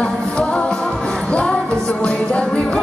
Life is the way that we run.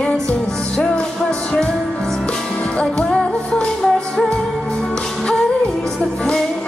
answers to questions like where to find my strength, how to ease the pain.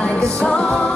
like a song.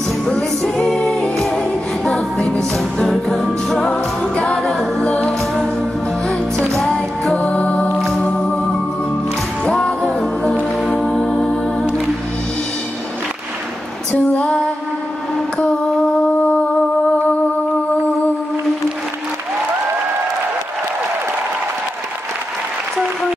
simply seeing, Nothing is something.